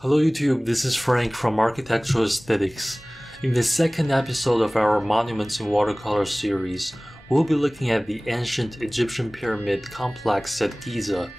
Hello YouTube, this is Frank from Architectural Aesthetics. In the second episode of our Monuments in Watercolor series, we'll be looking at the ancient Egyptian pyramid complex at Giza.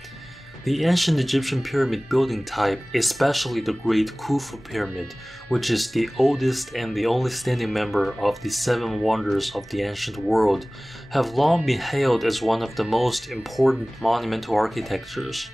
The ancient Egyptian pyramid building type, especially the Great Khufu Pyramid, which is the oldest and the only standing member of the seven wonders of the ancient world, have long been hailed as one of the most important monumental architectures.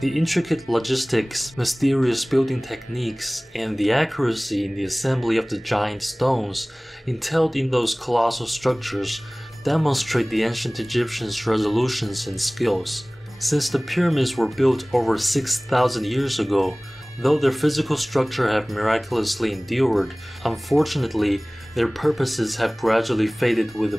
The intricate logistics, mysterious building techniques, and the accuracy in the assembly of the giant stones entailed in those colossal structures demonstrate the ancient Egyptians' resolutions and skills. Since the pyramids were built over 6,000 years ago, though their physical structure have miraculously endured, unfortunately, their purposes have gradually faded with the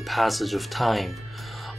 passage of time.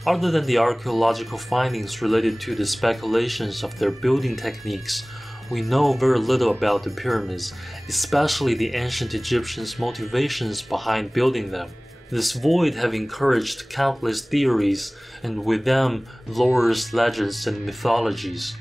Other than the archaeological findings related to the speculations of their building techniques, we know very little about the pyramids, especially the ancient Egyptians' motivations behind building them. This void have encouraged countless theories, and with them, lores, legends, and mythologies.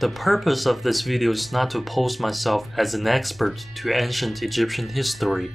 The purpose of this video is not to pose myself as an expert to ancient Egyptian history,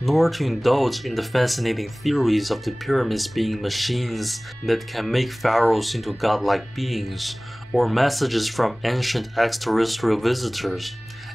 nor to indulge in the fascinating theories of the pyramids being machines that can make pharaohs into godlike beings, or messages from ancient extraterrestrial visitors.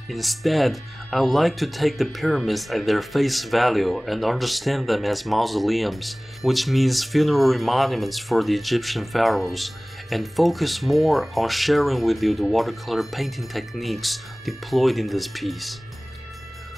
Instead, I would like to take the pyramids at their face value and understand them as mausoleums, which means funerary monuments for the Egyptian pharaohs, and focus more on sharing with you the watercolor painting techniques deployed in this piece.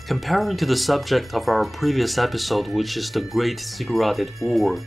Comparing to the subject of our previous episode, which is the Great Ziggurat at Ur,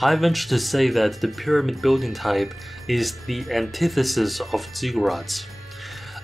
I venture to say that the pyramid building type is the antithesis of ziggurats.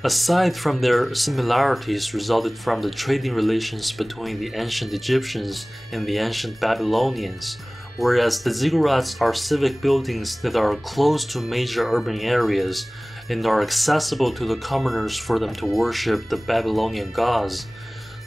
Aside from their similarities resulted from the trading relations between the ancient Egyptians and the ancient Babylonians, whereas the ziggurats are civic buildings that are close to major urban areas and are accessible to the commoners for them to worship the Babylonian gods,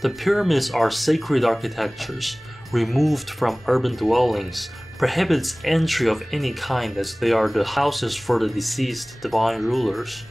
the pyramids are sacred architectures removed from urban dwellings, prohibits entry of any kind as they are the houses for the deceased divine rulers.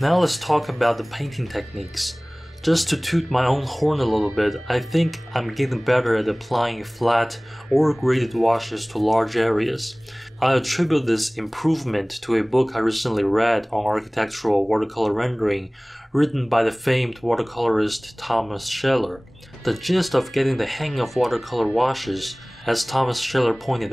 Now let's talk about the painting techniques. Just to toot my own horn a little bit, I think I'm getting better at applying flat or graded washes to large areas. I attribute this improvement to a book I recently read on architectural watercolor rendering written by the famed watercolorist Thomas Schaller. The gist of getting the hang of watercolor washes, as Thomas Schaller pointed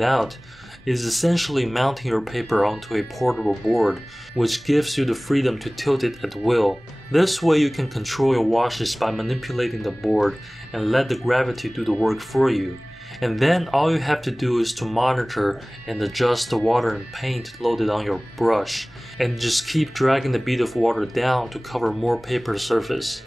out, is essentially mounting your paper onto a portable board, which gives you the freedom to tilt it at will. This way you can control your washes by manipulating the board and let the gravity do the work for you. And then all you have to do is to monitor and adjust the water and paint loaded on your brush, and just keep dragging the bead of water down to cover more paper surface.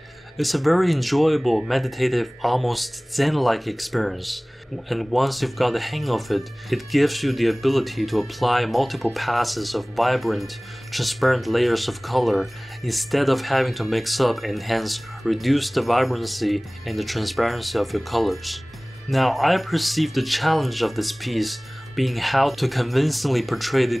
It's a very enjoyable, meditative, almost zen-like experience and once you've got the hang of it, it gives you the ability to apply multiple passes of vibrant, transparent layers of color instead of having to mix up and hence reduce the vibrancy and the transparency of your colors. Now, I perceive the challenge of this piece being how to convincingly portray the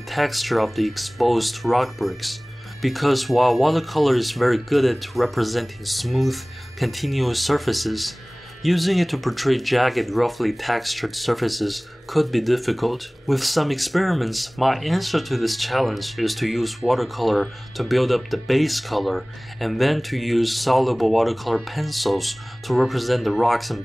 texture of the exposed rock bricks. Because while watercolor is very good at representing smooth, continuous surfaces, Using it to portray jagged, roughly textured surfaces could be difficult. With some experiments, my answer to this challenge is to use watercolor to build up the base color, and then to use soluble watercolor pencils to represent the rocks and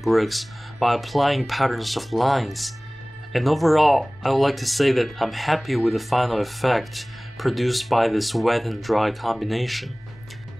bricks by applying patterns of lines. And overall, I would like to say that I'm happy with the final effect produced by this wet and dry combination.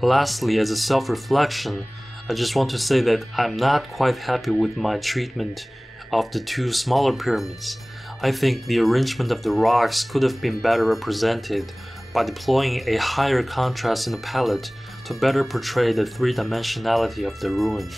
Lastly, as a self-reflection, I just want to say that I'm not quite happy with my treatment of the two smaller pyramids. I think the arrangement of the rocks could have been better represented by deploying a higher contrast in the palette to better portray the three-dimensionality of the ruin.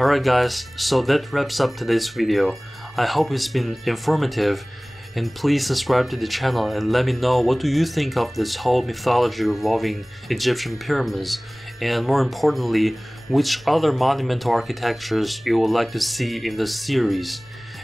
Alright guys, so that wraps up today's video. I hope it's been informative and please subscribe to the channel and let me know what do you think of this whole mythology revolving Egyptian pyramids and more importantly, which other monumental architectures you would like to see in this series.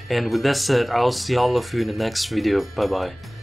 And with that said, I'll see all of you in the next video. Bye bye.